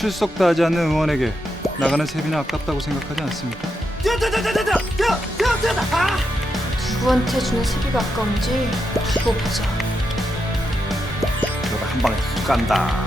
출석도 하지 않는 응원에게 나가는 세비는 아깝다고 생각하지 않습니까? 누구한테 주는 세비가 아까운지 두고 보자. 너가 한 방에 훅 간다.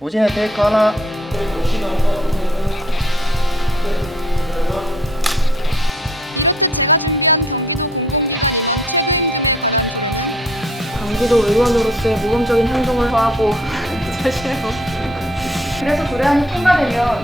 오진의 테이크 하나. 경기도 의원으로서의 모범적인 행동을 하고 자신을 그래서 도래안이 통과되면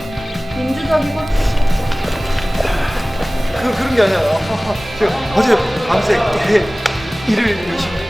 민주적이고 그 그런 게 아니라 제가 어제 밤새 일을 열심히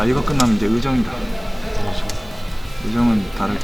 아 이거 끝나면 이제 의정이다. 의정은 다르게.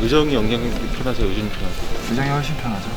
의정이 영향이 편하세요? 요즘 편하세요? 의정이 훨씬 편하죠.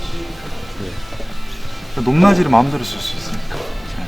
그러니까 높낮이를 마음대로 쓸 수 있으니까. 네.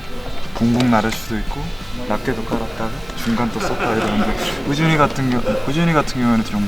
붕붕 나를 수도 있고 낮게도 깔았다가 중간 또 썼다 이러는데 의준이 같은 경우 의준이 같은 경우에는 좀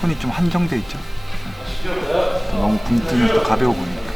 톤이 좀 한정돼 있죠. 네. 또 너무 붕 뜨면 또 가벼워 보이니까.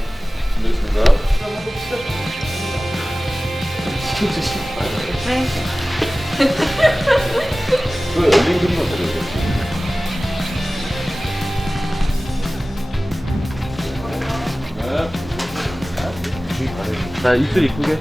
자 입술 이쁘게.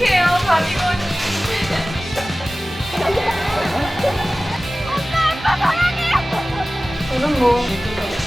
해요 가지고 저 뭐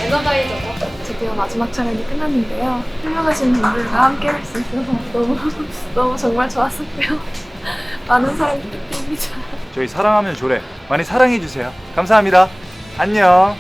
에너자이저죠. 드디어 마지막 촬영이 끝났는데요. 훌륭하신 분들과 함께 할 수 있어서 너무 너무 정말 좋았었고요. 많은 사랑 부탁드립니다. 저희 사랑하면 조래 많이 사랑해 주세요. 감사합니다. 안녕.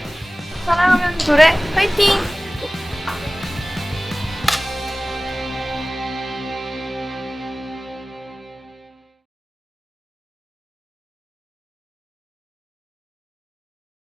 사랑하면 조래 화이팅!